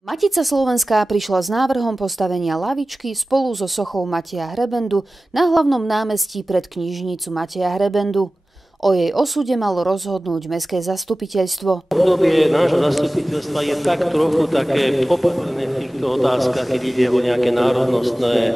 Matica Slovenská prišla s návrhom postavenia lavičky spolu so sochou Matia Hrebendu na hlavnom námestí pred knižnicu Matia Hrebendu. O jej osude malo rozhodnúť Mestské zastupiteľstvo. Obdobie nášho zastupiteľstva je tak trochu také popolné v týchto otázkach, keď ide o nejaké národnostné e,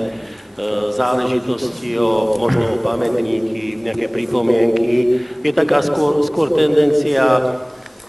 záležitosti, o možno pamätníky, nejaké pripomienky. Je taká skôr, skôr tendencia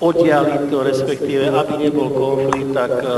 oddialiť to, respektíve, aby nebol konflikt, tak e,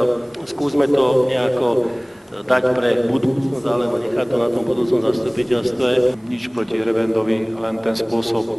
skúsme to nejako dať pre budúcnosť, alebo nechať to na tom budúcom zastupiteľstve. Nič proti Revendovi, len ten spôsob, e,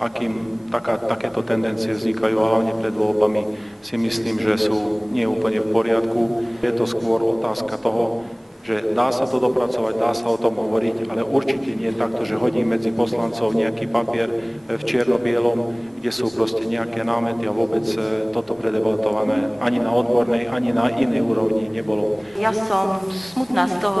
akým taká, takéto tendencie vznikajú, hlavne pred voľbami, si myslím, že sú nie úplne v poriadku. Je to skôr otázka toho, že dá sa to dopracovať, dá sa o tom hovoriť, ale určite nie takto, že hodím medzi poslancov nejaký papier v čierno-bielom, kde sú proste nejaké námety a vôbec e, toto predebatované ani na odbornej, ani na inej úrovni nebolo. Ja som smutná z toho,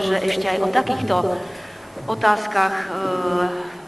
že ešte aj o takýchto otázkach e,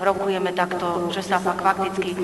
rokujeme takto, že sa fakt fakticky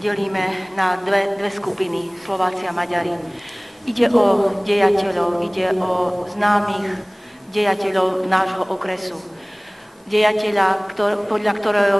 delíme na dve, dve skupiny, Slováci a Maďari. Ide o dejateľov, ide o známych dejateľov nášho okresu. Dejateľa, ktor, podľa ktorého,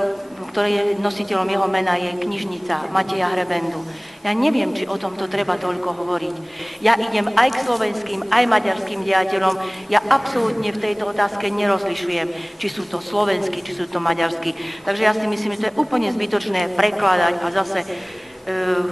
ktorý je nositeľom jeho mena, je knižnica Mateja Hrebendu. Ja neviem, či o tomto treba toľko hovoriť. Ja idem aj k slovenským, aj maďarským dejateľom. Ja absolútne v tejto otázke nerozlišujem, či sú to slovenskí, či sú to maďarskí. Takže ja si myslím, že to je úplne zbytočné prekladať a zase uh,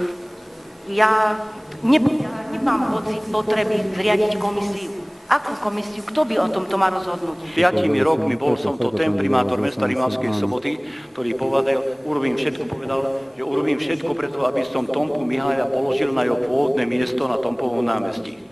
ja, ne, ja nemám pocit potreby zriadiť komisiu Akú komisiu? Kto by o tomto mal rozhodnúť? Piatimi rokmi bol som to ten primátor mesta Rimavskej soboty, ktorý povedal, urobím všetko, povedal, že urobím všetko preto, aby som Tompu Miháľa položil na jeho pôvodné miesto na Tompovom námestí.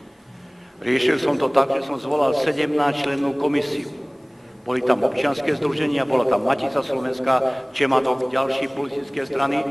Riešil som to tak, že som zvolal 17 členov komisiu. Boli tam občianské združenia, bola tam Matica Slovenská, Čematok, ďalší politické strany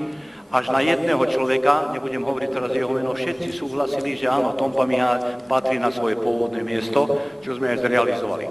až na jedného človeka, nebudem hovoriť teraz jeho meno, všetci súhlasili, že áno, Tom Pamihá patrí na svoje pôvodné miesto, čo sme aj zrealizovali.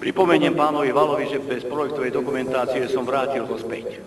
Pripomeniem pánovi Valovi, že bez projektovej dokumentácie som vrátil ho späť.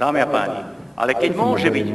Dámy a páni, ale keď môže byť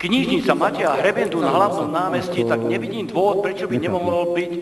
knižnica Matia Hrebendu na hlavnom námestí, tak nevidím dôvod, prečo by nemohol byť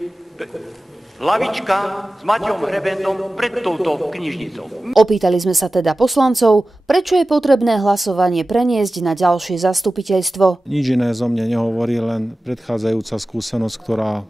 lavička s Maťom Hrebendom pred touto knižnicou. Opýtali sme sa teda poslancov, prečo je potrebné hlasovanie preniesť na ďalšie zastupiteľstvo. Nič iné zo mne nehovorí, len predchádzajúca skúsenosť, ktorá e,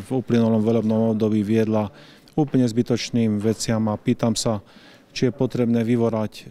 v uplynulom volebnom období viedla úplne zbytočným veciam a pýtam sa, či je potrebné vyvorať e,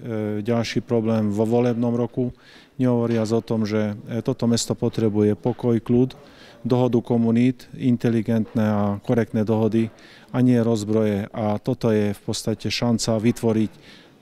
ďalší problém vo volebnom roku, nehovoriac o tom, že e, toto mesto potrebuje pokoj, kľud, dohodu komunít, inteligentné a korektné dohody a nie rozbroje. A toto je v podstate šanca vytvoriť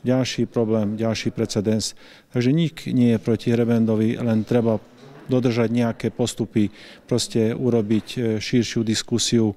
ďalší problém, ďalší precedens. Takže nik nie je proti Hrebendovi, len treba dodržať nejaké postupy, proste urobiť e, širšiu diskusiu,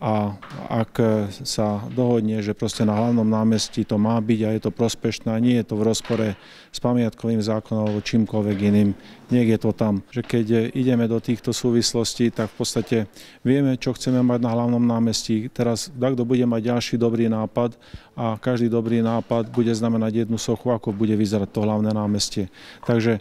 a ak sa dohodne, že proste na hlavnom námestí to má byť a je to prospešné nie je to v rozpore s pamiatkovým zákonom alebo čímkoľvek iným, nech je to tam. Že keď ideme do týchto súvislostí, tak v podstate vieme, čo chceme mať na hlavnom námestí. Teraz kto bude mať ďalší dobrý nápad a každý dobrý nápad bude znamenať jednu sochu, ako bude vyzerať to hlavné námestie. Takže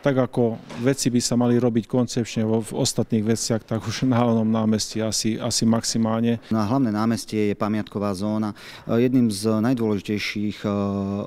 tak ako veci by sa mali robiť koncepčne v ostatných veciach, tak už na hlavnom námestí asi, asi maximálne. Na hlavné námestie je pamiatková zóna. E, jedným z najdôležitejších e,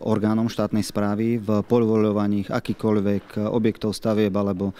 orgánov štátnej správy v povoľovaní akýkoľvek objektov stavieb alebo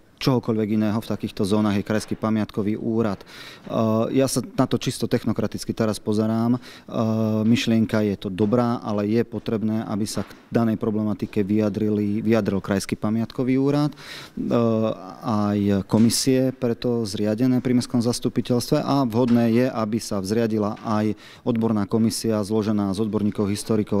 čohokoľvek iného v takýchto zónach je Krajský pamiatkový úrad. Uh, ja sa na to čisto technokraticky teraz pozerám. Uh, myšlienka je to dobrá, ale je potrebné, aby sa k danej problematike vyjadrili, vyjadril Krajský pamiatkový úrad, uh, aj komisie preto zriadené pri mestskom zastupiteľstve a vhodné je, aby sa vzriadila aj odborná komisia zložená z odborníkov, historikov,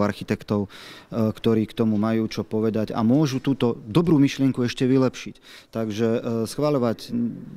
architektov, ktorí k tomu majú čo povedať a môžu túto dobrú myšlienku ešte vylepšiť. Takže schváľovať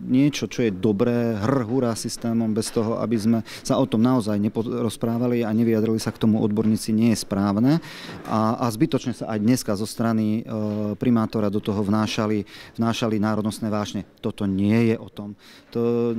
niečo, čo je dobré, hr, hurá systémom, bez toho, aby sme sa o tom naozaj neporozprávali a nevyjadrili sa k tomu odborníci, nie je správne. A, a zbytočne sa aj dneska zo strany e, primátora do toho vnášali, vnášali národnostné vášne. Toto nie je o tom. To,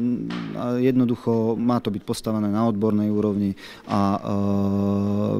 jednoducho má to byť postavené na odbornej úrovni a e,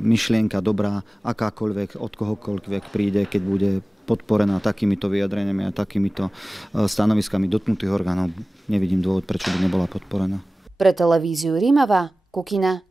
myšlienka dobrá, akákoľvek, od kohokoľvek príde, keď bude podporená takýmito vyjadreniami a takýmito e, stanoviskami dotknutých orgánov. Nevidím dôvod, prečo by nebola podporená. Pre televíziu Rímava, Kukina.